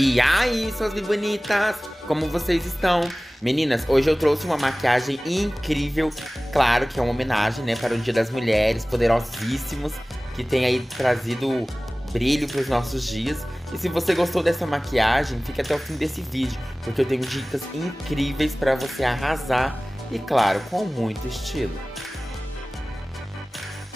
E aí, suas bonitas, como vocês estão? Meninas, hoje eu trouxe uma maquiagem incrível, claro que é uma homenagem, né, para o Dia das Mulheres, poderosíssimos, que tem aí trazido brilho para os nossos dias. E se você gostou dessa maquiagem, fique até o fim desse vídeo, porque eu tenho dicas incríveis para você arrasar e, claro, com muito estilo.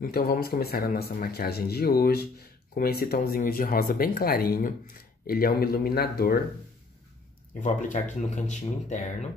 Então vamos começar a nossa maquiagem de hoje com esse tomzinho de rosa bem clarinho. Ele é um iluminador. Eu vou aplicar aqui no cantinho interno.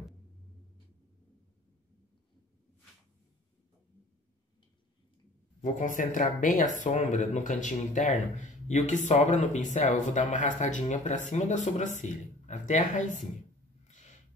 Vou concentrar bem a sombra no cantinho interno e o que sobra no pincel eu vou dar uma arrastadinha para cima da sobrancelha, até a raizinha.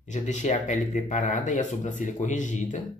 Já deixei a pele preparada e a sobrancelha corrigida.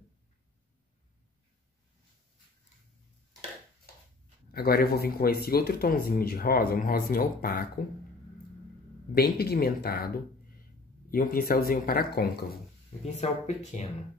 Agora eu vou vir com esse outro tomzinho de rosa, um rosinha opaco, bem pigmentado, e um pincelzinho para côncavo, um pincel pequeno.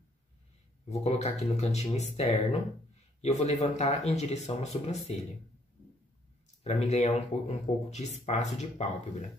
Vou colocar aqui no cantinho externo e eu vou levantar em direção à sobrancelha, para me ganhar um, um pouco de espaço de pálpebra.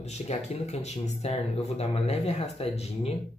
Quando chegar aqui no cantinho externo, eu vou dar uma leve arrastadinha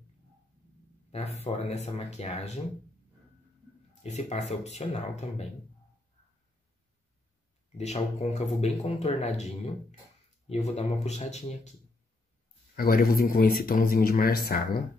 pra fora nessa maquiagem. Esse passo é opcional também. Deixar o côncavo bem contornadinho. E eu vou dar uma puxadinha aqui. Agora eu vou vir com esse tomzinho de marsala.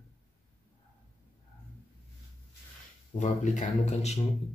Vou aplicar no cantinho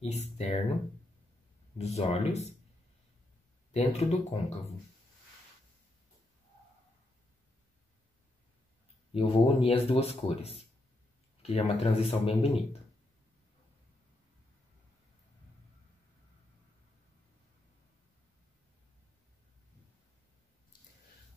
externo dos olhos, dentro do côncavo. E eu vou unir as duas cores, que é uma transição bem bonita.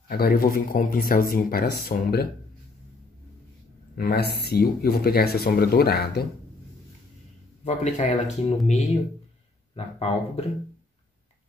Agora eu vou vir com um pincelzinho para a sombra, macio, e eu vou pegar essa sombra dourada. Vou aplicar ela aqui no meio, na pálpebra,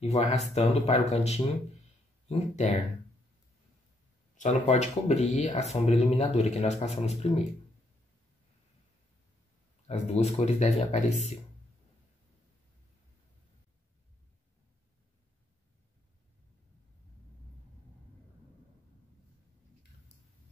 e vou arrastando para o cantinho interno. Só não pode cobrir a sombra iluminadora que nós passamos primeiro. As duas cores devem aparecer.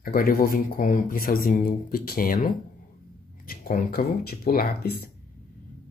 Agora eu vou vir com um pincelzinho pequeno, de côncavo, tipo lápis.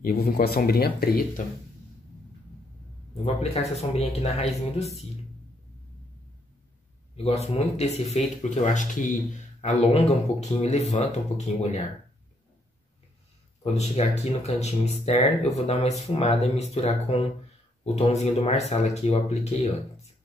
E eu vou vir com a sombrinha preta. Eu vou aplicar essa sombrinha aqui na raizinha do cílio. Eu gosto muito desse efeito porque eu acho que alonga um pouquinho e levanta um pouquinho o olhar. Quando chegar aqui no cantinho externo, eu vou dar uma esfumada e misturar com o tomzinho do Marsala que eu apliquei antes.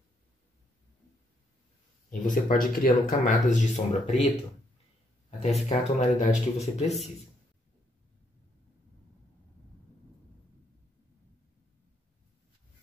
E você pode ir criando camadas de sombra preta até ficar a tonalidade que você precisa.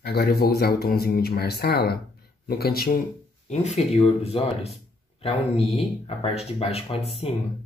Agora eu vou usar o tomzinho de Marsala no cantinho inferior dos olhos para unir a parte de baixo com a de cima.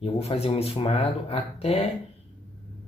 E eu vou fazer um esfumado até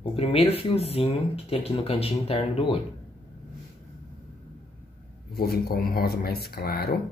o primeiro fiozinho que tem aqui no cantinho interno do olho. Eu vou vir com um rosa mais claro.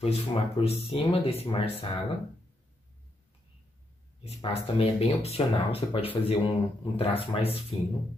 Vou esfumar por cima desse marsala. Esse passo também é bem opcional, você pode fazer um, um traço mais fino.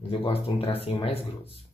Mas eu gosto de um tracinho mais grosso.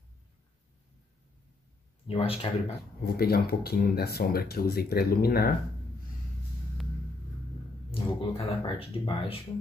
Eu acho que abre bastante. Vou pegar um pouquinho da sombra que eu usei para iluminar. Eu vou colocar na parte de baixo.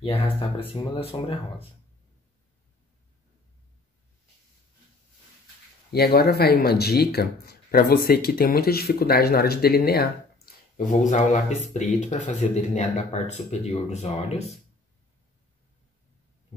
E arrastar para cima da sombra rosa. E agora vai uma dica para você que tem muita dificuldade na hora de delinear. Eu vou usar o lápis preto para fazer o delineado da parte superior dos olhos.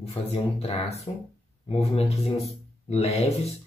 Vou fazer um traço, movimentozinhos leves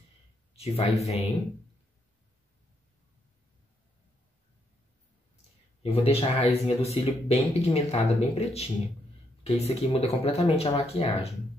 de vai e vem. Eu vou deixar a raizinha do cílio bem pigmentada, bem pretinha. Porque isso aqui muda completamente a maquiagem.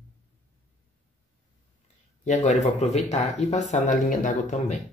E agora eu vou aproveitar e passar na linha d'água também.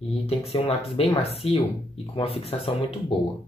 E tem que ser um lápis bem macio e com uma fixação muito boa.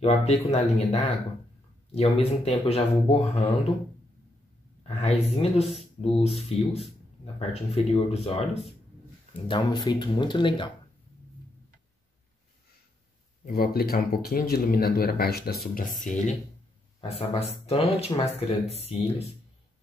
Eu aplico na linha d'água e ao mesmo tempo eu já vou borrando a raizinha dos, dos fios na parte inferior dos olhos. Dá um efeito muito legal. Eu vou aplicar um pouquinho de iluminador abaixo da sobrancelha passar bastante máscara de cílios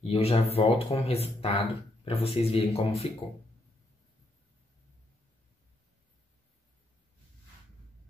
e eu já volto com o resultado para vocês verem como ficou.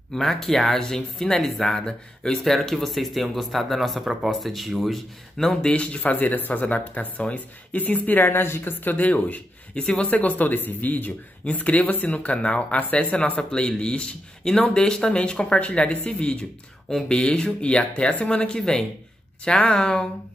Maquiagem finalizada. Eu espero que vocês tenham gostado da nossa proposta de hoje. Não deixe de fazer as suas adaptações e se inspirar nas dicas que eu dei hoje. E se você gostou desse vídeo, inscreva-se no canal, acesse a nossa playlist e não deixe também de compartilhar esse vídeo. Um beijo e até a semana que vem. Tchau!